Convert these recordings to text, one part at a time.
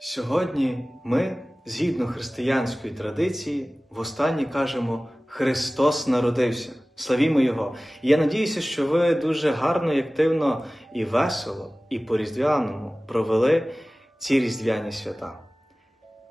Сьогодні ми, згідно християнської традиції, востаннє кажемо Христос народився. Славімо Його! І я надіюся, що ви дуже гарно і активно і весело, і по-різдвяному провели ці різдвяні свята.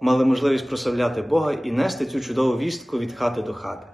Мали можливість прославляти Бога і нести цю чудову вістку від хати до хати.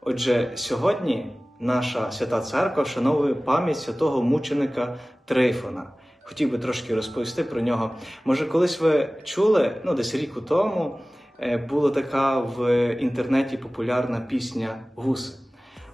Отже, сьогодні наша свята церква вшановує пам'ять святого мученика Трифона. Хотів би трошки розповісти про нього. Може, колись ви чули, ну десь рік у тому е, була така в інтернеті популярна пісня Гуси.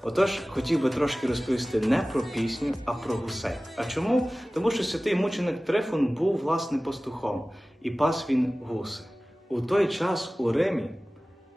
Отож, хотів би трошки розповісти не про пісню, а про гусей. А чому? Тому що святий мученик Трифон був власне пастухом і пас він гуси. У той час у Римі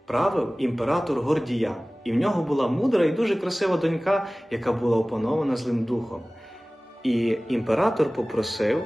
правив імператор Гордія, і в нього була мудра і дуже красива донька, яка була опанована злим духом. І імператор попросив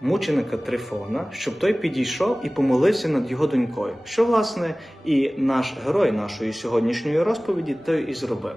мученика Трифона, щоб той підійшов і помолився над його донькою. Що, власне, і наш герой нашої сьогоднішньої розповіді той і зробив.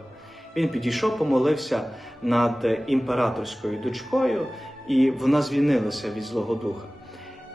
Він підійшов, помолився над імператорською дочкою, і вона звільнилася від Злого Духа.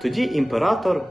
Тоді імператор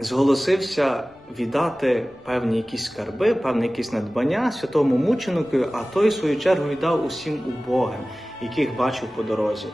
зголосився віддати певні якісь скарби, певні якісь надбання святому мученику, а той, в свою чергу, віддав усім убогим, яких бачив по дорозі,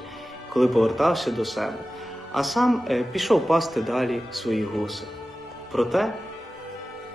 коли повертався до себе. А сам е, пішов пасти далі свої гуси. Проте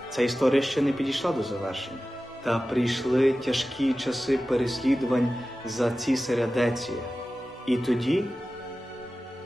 ця історія ще не підійшла до завершення. Та прийшли тяжкі часи переслідувань за цісаря Деція. І тоді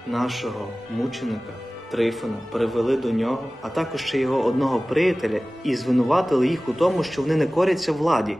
нашого мученика Трифона привели до нього, а також ще його одного приятеля, і звинуватили їх у тому, що вони не коряться владі,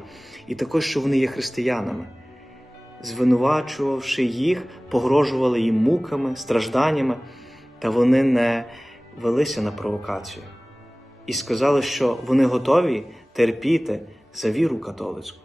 і також, що вони є християнами. Звинувачувавши їх, погрожували їм муками, стражданнями, та вони не велися на провокацію. І сказали, що вони готові терпіти за віру католицьку.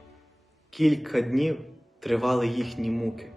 Кілька днів тривали їхні муки,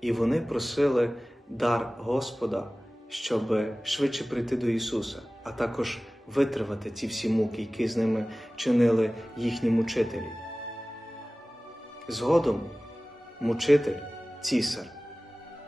і вони просили дар Господа, щоб швидше прийти до Ісуса, а також витривати ці всі муки, які з ними чинили їхні мучителі. Згодом мучитель, цісар,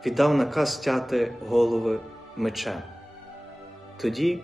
віддав наказ стяти голови мечем. Тоді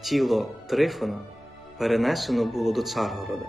тіло Трифона перенесено було до Царгорода,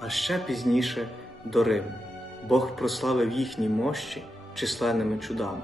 а ще пізніше до Риму. Бог прославив їхні мощі численними чудами.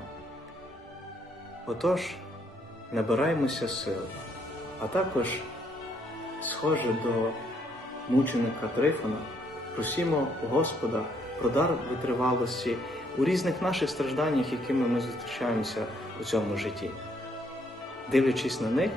Отож, набираємося сил, а також, схоже до мученика Трифона, просімо Господа про дар витривалості у різних наших стражданнях, якими ми зустрічаємося у цьому житті. Дивлячись на них,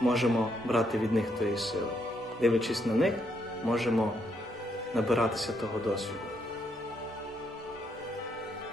можемо брати від них тої сили. Дивлячись на них, можемо набиратися того досвіду.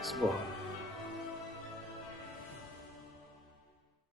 З Богом.